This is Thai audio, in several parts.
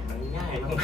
ยมันง่ายมาก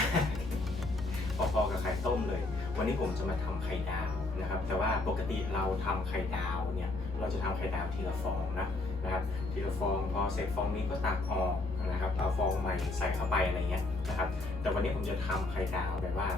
ๆพอๆกับไข่ต้มเลย วันนี้ผมจะมาทำไข่ดาวนะครับ แต่ว่าปกติเราทำไข่ดาวเนี่ย เราจะทำไข่ดาวทีละฟองนะนะครับ ทีละฟองพอเสร็จฟองนี้ก็ตักออกนะครับเอาฟองใหม่ใส่เข้าไปอะไรเงี้ยนะครับ แต่วันนี้ผมจะทำไข่ดาวแบบว่า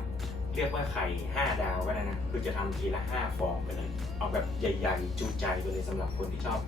เรียกว่าไข่ 5 ดาวก็ได้นะ คือจะทำทีละ 5 ฟองไปเลย เอาแบบใหญ่ ๆจุใจไปเลยสำหรับคนที่ชอบ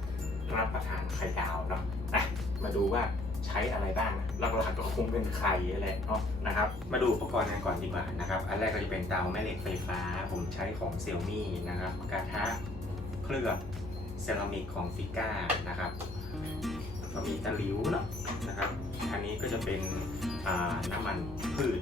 รับประทานไข่ดาวเนาะนะมาดูว่า ใช้อะไรบ้างนะหลักๆก็คงเป็นไข่แหละเนาะนะครับ มาดูอุปกรณ์กันก่อนดีกว่านะครับ อันแรกก็จะเป็นเตาแม่เหล็กไฟฟ้า ผมใช้ของเซี่ยมี่นะครับกระทะเคลือบเซรามิกของฟิก้านะครับก็มีตะหลิวเนาะนะครับ อันนี้ก็จะเป็นน้ำมันพืช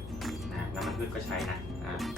นะน้ำมันพืชก็ใช้นะ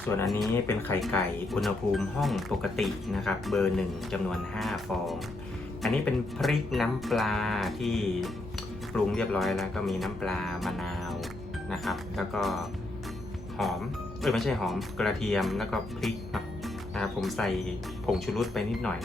ส่วนอันนี้เป็นไข่ไก่อุณหภูมิห้องปกตินะครับ เบอร์หนึ่งจำนวน 5 ฟอง อันนี้เป็นพริกน้ำปลาที่ ปรุงเรียบร้อยแล้วก็มีน้ำปลามะนาวนะครับ แล้วก็หอมเอ้ยไม่ใช่หอมกระเทียมแล้วก็พริกนะนะครับผมใส่ผงชูรสไปนิดหน่อย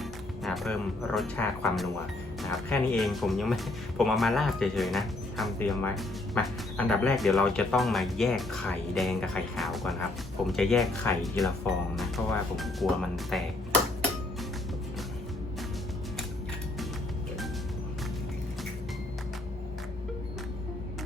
นะเพิ่มรสชาติความนัวนะครับแค่นี้เองผมยังไม่ผมเอามาลาดเฉยๆนะทำเตรียมไว้มาอันดับแรกเดี๋ยวเราจะต้องมาแยกไข่แดงกับไข่ขาวก่อนครับ ผมจะแยกไข่ทีละฟองนะเพราะว่าผมกลัวมันแตก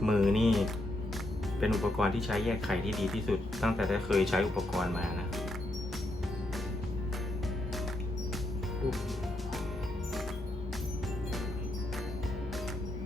มือนี่เป็นอุปกรณ์ที่ใช้แยกไข่ที่ดีที่สุด ตั้งแต่ได้เคยใช้อุปกรณ์มานะ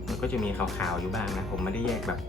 มันก็จะมีขาวๆอยู่บ้างนะ ผมไม่ได้แยกแบบ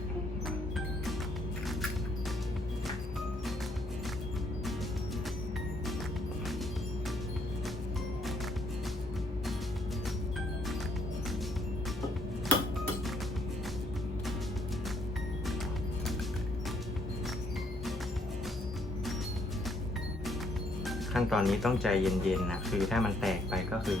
ขั้นตอนนี้ต้องใจเย็นๆนะคือถ้ามันแตกไปก็คือ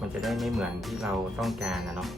มันจะได้ไม่เหมือนที่เราต้องการนะเนาะ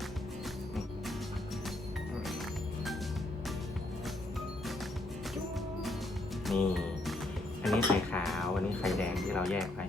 นี่อันนี้ไข่ขาวอันนี้ไข่แดงที่เราแยกไป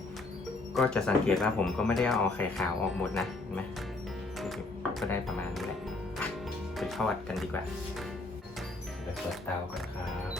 ก็จะสังเกตว่าผมก็ไม่ได้เอาไข่ขาวออกหมดนะเห็นไหมก็ได้ประมาณนี้แหละไปทอดกันดีกว่าเดี๋ยวเปิดเตาก่อนครับ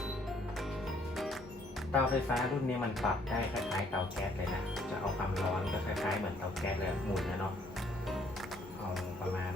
เตาไฟฟ้ารุ่นนี้มันปรับได้คล้ายๆเตาแก๊สเลยนะ จะเอาความร้อนก็คล้ายๆเหมือนเตาแก๊สเลยหมุนนะเนาะ เอาประมาณ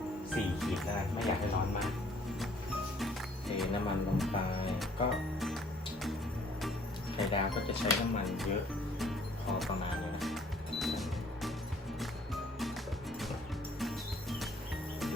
4ขีดแล้วกันไม่อยากให้ร้อนมากเทน้ำมันลงไปก็ไข่ดาวก็จะใช้น้ำมันเยอะพอประมาณนี้นะ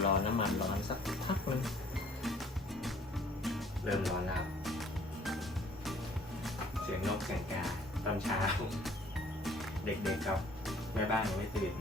รอน้ำมันร้อนสักพักหนึงเริ่มร้อนแล้วเสียงนกแก่งกาตอนเช้า เด็กๆกับแม่บ้านยังไม่ตื่น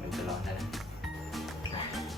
มันจะร้อนแล้วนะ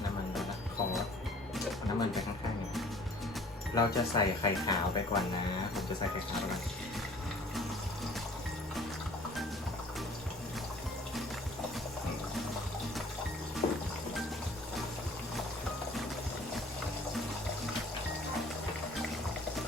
น้ำมันร้อนแล้วของรถเอาน้ำมันไปข้างๆเนี่ยเราจะใส่ไข่ขาวไปก่อนนะ ผมจะใส่ไข่ขาวไปก่อน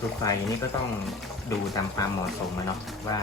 คือไฟนี่ก็ต้องดูตามความเหมาะสมนะเนาะว่า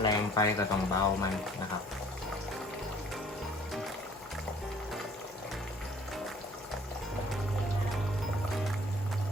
แรงไปก็ต้องเบามันนะครับ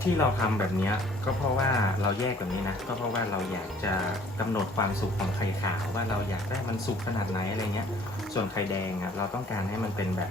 ที่เราทำแบบนี้ก็เพราะว่าเราแยกแบบนี้นะก็เพราะว่าเราอยากจะกำหนดความสุกของไข่ขาวว่าเราอยากได้มันสุกขนาดไหนอะไรเงี้ย ส่วนไข่แดงอะเราต้องการให้มันเป็นแบบ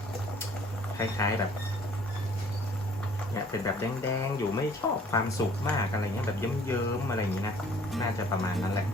คล้ายๆแบบ เนี่ยเป็นแบบแดงๆ อยู่ไม่ชอบความสุกมากอะไรเงี้ยแบบเยิ้มๆอะไรอย่างนี้นะน่าจะประมาณนั้นแหละ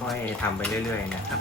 ค่อยๆทำไปเรื่อยๆนะครับ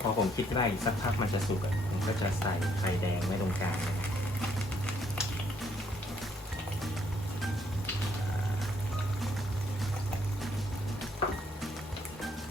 พอผมคิดว่าอีกสักพักมันจะสุกผมก็จะใส่ไข่แดงไว้ตรงกลาง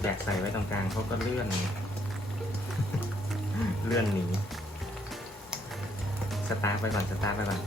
แดกใส่ไว้ตรงกลางเขาก็เลื่อน เลื่อนหนีสตาร์ทไปก่อนสตาร์ทไปก่อน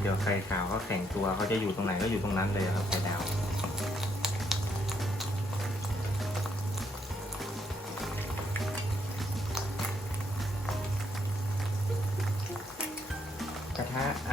เดี๋ยวไข่ขาวเขาแข็งตัวเขาจะอยู่ตรงไหนก็อยู่ตรงนั้นเลยครับไข่ดาว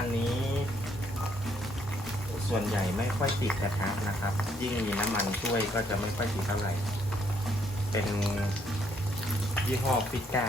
นนี้ส่วนใหญ่ไม่ค่อยติดกระทะนะครับ ยิ่งมีน้ำมันช่วยก็จะไม่ค่อยติดเท่าไหร่ เป็นยี่ห้อฟิก้า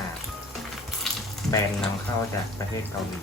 แบรนด์นำเข้าจากประเทศเกาหลี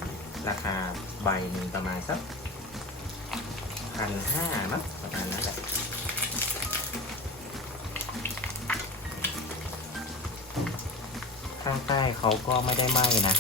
ราคาใบหนึ่งประมาณสักพันห้ามั้งประมาณนั้นแหละข้างใต้เขาก็ไม่ได้ไหม้นะ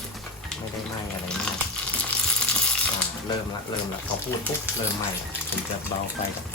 ไม่ได้ไหม้อะไรมากอ่ เริ่มละเริ่มละพอพูดปุ๊บเริ่มไหม้ละผมจะเบาไฟก่อน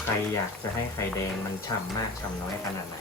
ใครอยากจะให้ไข่แดงมันฉ่ำมากฉ่ำน้อยขนาดไหน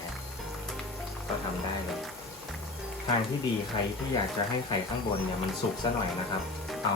ก็ทำได้เลยทางที่ดีใครที่อยากจะให้ไข่ข้างบนเนี่ยมันสุกซะหน่อยนะครับ เอา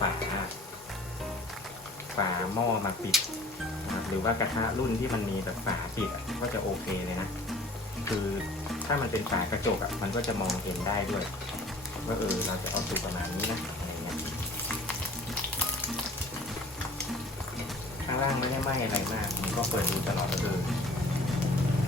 ฝาฝาหม้อมาปิด นะครับหรือว่ากระทะรุ่นที่มันมีแบบฝาปิดก็จะโอเคเลยนะ คือถ้ามันเป็นฝากระจกอะมันก็จะมองเห็นได้ด้วยว่าเออเราจะเอาสุกประมาณนี้นะอะไรเงี้ยข้างล่างไม่ได้ไหม้อะไรมากมันก็เปิดดูตลอดก็คือ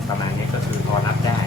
ประมาณนี้ก็คือพอรับได้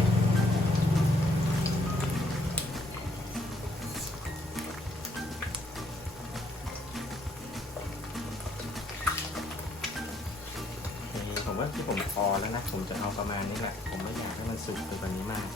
ว่าที่ผมพอแล้วนะ ผมจะเอาประมาณนี้แหละ ผมไม่อยากให้มันสุกไปกว่านี้มาก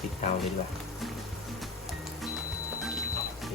ปิดเตาเลยดีกว่าโอเค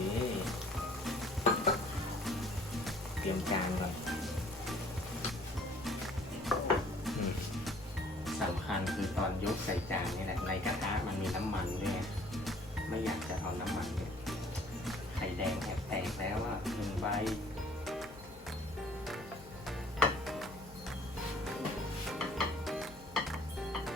เตรียมจานก่อนสำคัญคือตอนยกใส่จานนี่แหละในกระทะมันมีน้ำมันด้วยไม่อยากจะเอาน้ำมันเนี่ยไข่แดงแอบแตกแล้วอะหนึ่งใบ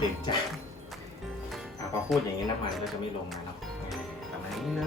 เด็กจ้ะอะพอพูดอย่างนี้น้ำมันก็จะไม่ลงมาแล้วประมาณนี้เล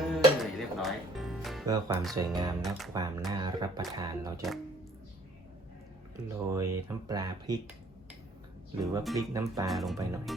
ยเรียบร้อย เพื่อความสวยงามและความน่ารับประทานเราจะโรยน้ำปลาพริก หรือว่าพริกน้ำปลาลงไปหน่อย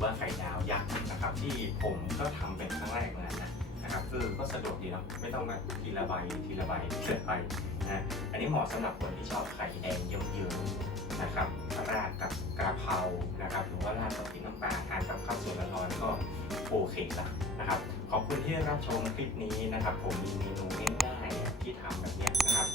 รือว่าไข่ดาวยักษ์นะครับที่ผมก็ทำเป็นครั้งแรกเหมือนกันนะนะครับเออก็สะดวกดีเนาะไม่ต้องมาทีละใบทีละใบทีละใบนะอันนี้เหมาะสำหรับคนที่ชอบไข่แดงเยิ้มๆนะครับราดกับกระเพรานะครับหรือว่าราดกับพริกน้ำปลาทานกับข้าวสวยร้อนๆก็โอเคละนะครับขอบคุณที่รับชมคลิปนี้นะครับ ผมมีเมนูง่ายๆที่ทำแบบนี้นะครับ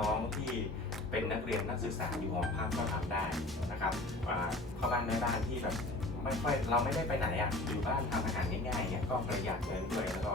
น้องๆที่เป็นนักเรียนนักศึกษาอยู่หอพักก็ทำได้นะครับอ่าเข้าบ้านแม่บ้านที่แบบ ไม่ค่อยเราไม่ได้ไปไหนอะอยู่บ้านทำอาหารง่ายๆเนี่ยก็ประหยัดเงินด้วยแล้วก็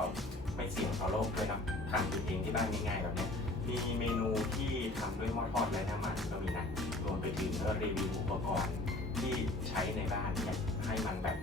ไม่เสี่ยงต่อโรคด้วยนะทำกินเองที่บ้านง่ายๆแบบเนี้ยมีเมนูที่ทำด้วยหม้อทอดและน้ำมันก็มีนะรวมไปถึงรีวิวอุปกรณ์ที่ใช้ในบ้านเนี่ยให้มันแบบ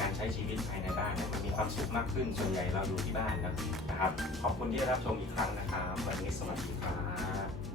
การใช้ชีวิตภายในบ้านเนี่ยมันมีความสุขมากขึ้นส่วนใหญ่เราอยู่ที่บ้านนะครับ ขอบคุณที่รับชมอีกครั้งนะครับวันนี้สวัสดีครับ